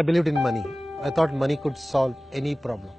I believed in money. I thought money could solve any problem.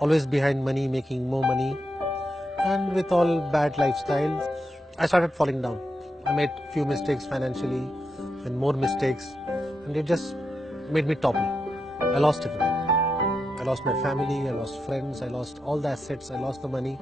Always behind money, making more money. And with all bad lifestyles, I started falling down. I made few mistakes financially and more mistakes and it just made me topple. I lost everything. I lost my family, I lost friends, I lost all the assets, I lost the money.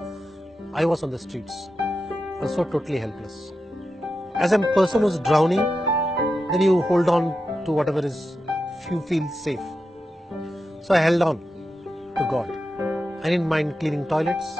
I was on the streets. I was so totally helpless. As a person who's drowning, then you hold on to whatever is you feel safe. So I held on to God. I didn't mind cleaning toilets.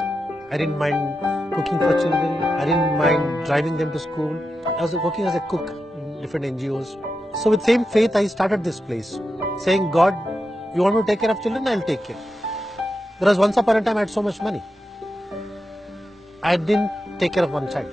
I didn't mind cooking for children. I didn't mind driving them to school. I was working as a cook in different NGOs. So with same faith, I started this place, saying, God, you want me to take care of children? I'll take care. Because once upon a time, I had so much money. I didn't take care of one child.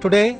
Today,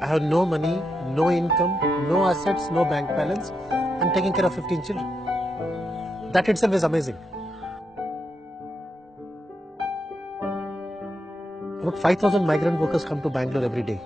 I have no money, no income, no assets, no bank balance. I'm taking care of 15 children. That itself is amazing. About 5,000 migrant workers come to Bangalore every day.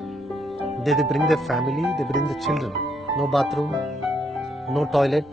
They, they bring their family, they bring the children. No bathroom, no toilet,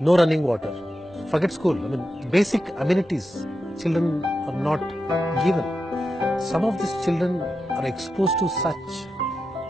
no running water. Forget school. I mean, basic amenities children are not given. Some of these children are exposed to such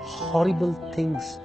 horrible things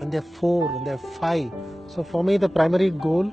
when they're four, when they're five. So for me, the primary goal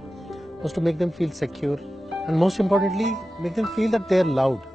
was to make them feel secure and most importantly, make them feel that they're loved.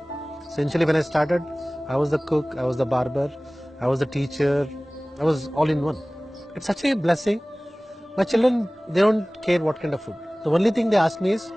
Essentially, when I started, I was the cook, I was the barber, I was the teacher, I was all in one. It's such a blessing. My children, they don't care what kind of food. The only thing they ask me is,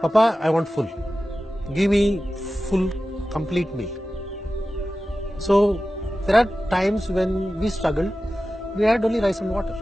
Papa, I want full. Give me full, complete meal. So there are times when we struggled, we had only rice and water.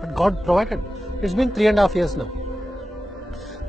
But God provided. It's been three and a half years now.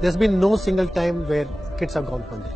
There's been no single time where kids have gone hungry.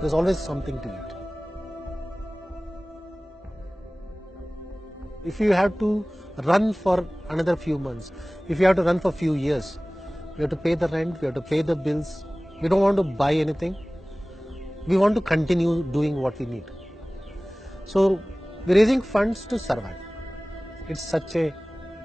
There's always something to eat. If you have to run for another few months, if you have to run for a few years, we have to pay the rent, we have to pay the bills. We don't want to buy anything. We want to continue doing what we need. So we're raising funds to survive. It's such a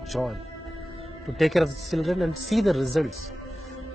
joy to take care of the children and see the results.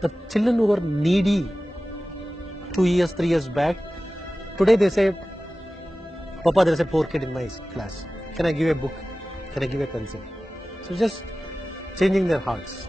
The children who were needy two years, three years back, today they say, Papa, there's a poor kid in my class. Can I give a book? Can I give a pencil? So just changing their hearts.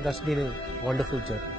That's been a wonderful journey.